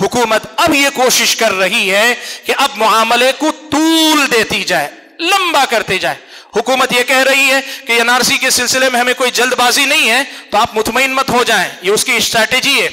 حکومت اب یہ کوشش کر رہی ہے کہ اب معاملے کو طول دیتی جائے، لمبا کرتے جائے۔ حکومت یہ کہہ رہی ہے کہ این آر سی کے سلسلے میں ہمیں کوئی جلد بازی نہیں ہے، تو آپ مطمئن مت ہو جائیں۔ یہ اس کی اسٹریٹجی ہے۔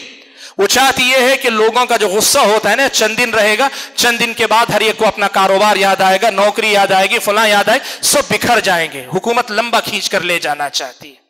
وہ چاہتی یہ ہے کہ لوگوں کا جو غصہ ہوتا ہے نا، چند دن رہے گا، چند دن کے بعد ہر ایک کو اپنا کاروبار یاد آئے گا، نوکری یاد آئے گی، فلاں یاد آئے، سب بکھر جائیں گے۔ حکومت لمبا کھینچ کر لے جانا چاہتی ہے۔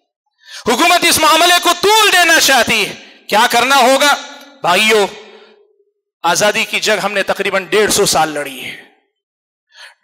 حکومت اس معاملے کو طول دینا چاہتی ہے۔ کیا کرنا ہوگا؟ بھائیو آزادی کی جنگ ہم نے تقریباً ڈیڑھ سو سال لڑی ہے۔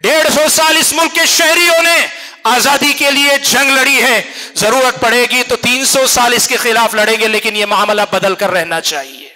ڈیڑھ سو سال اس ملک کے شہریوں نے آزادی کے لیے جنگ لڑی ہے۔ ضرورت پڑے گی تو تین سو سال اس کے خلاف لڑیں گے، لیکن یہ معاملہ بدل کر رہنا چاہیے۔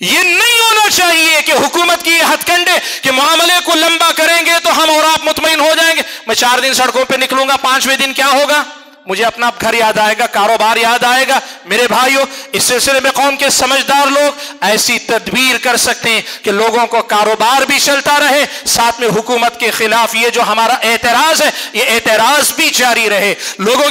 یہ نہیں ہونا چاہیے کہ حکومت کی ہتھ کنڈے کہ معاملے کو لمبا کریں گے تو ہم اور آپ مطمئن ہو جائیں گے۔ میں چار دن سڑکوں پہ نکلوں گا، پانچویں دن کیا ہوگا؟ مجھے اپنا گھر یاد آئے گا، کاروبار یاد آئے گا۔ میرے بھائیوں اس سلسلے میں قوم کے سمجھدار لوگ ایسی تدبیر کر سکتے ہیں کہ لوگوں کو کاروبار بھی چلتا رہے، ساتھ میں حکومت کے خلاف یہ جو ہمارا اعتراض ہے، یہ اعتراض بھی جاری رہے۔ لوگوں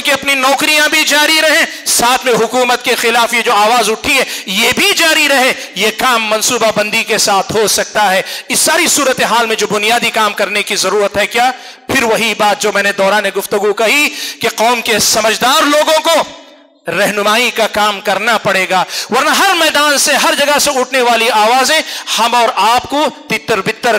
کی اپنی نوکریاں بھی جاری رہے ساتھ میں حکومت کے خلاف یہ جو آواز اٹھی ہے، یہ بھی جاری رہے۔ یہ کام منصوبہ بندی کے ساتھ ہو سکتا ہے۔ اس ساری صورتحال میں جو بنیادی کام کرنے کی ضرورت ہے، کیا پھر وہی بات جو میں نے دوران گفتگو کہی کہ قوم کے سمجھدار لوگوں کو رہنمائی کا کام کرنا پڑے گا، ورنہ ہر میدان سے، ہر جگہ سے اٹھنے والی آوازیں ہم اور آپ کو تتر بتر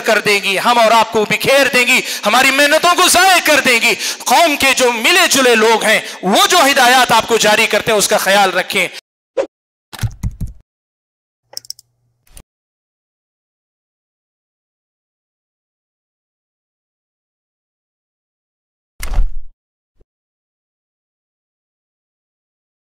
کر دیں گی، ہم اور آپ کو بکھیر دیں گی، ہماری محنتوں کو ضائع کر دیں گی۔ قوم کے جو ملے جلے لوگ ہیں، وہ جو ہدایات آپ کو جاری کرتے ہیں، اس کا خیال رکھیں۔